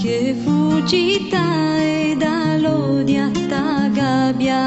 che fuggita e dall'odiata gabbia.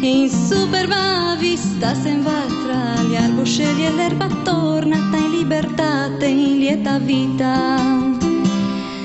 In superba vista se'n va tra gli arbuscelli e l'erba tornata in libertà e in lieta vita.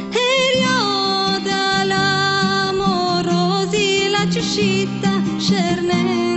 E rioda l'amorosi la ciuscita scernendo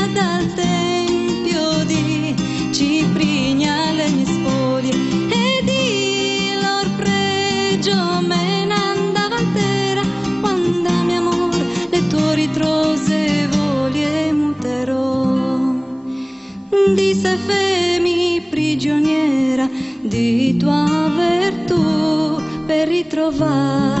di sé femi prigioniera di tua vertù per ritrovar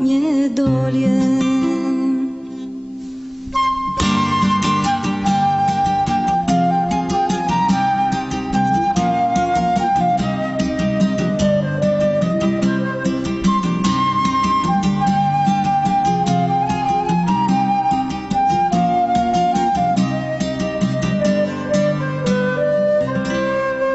mie dolie.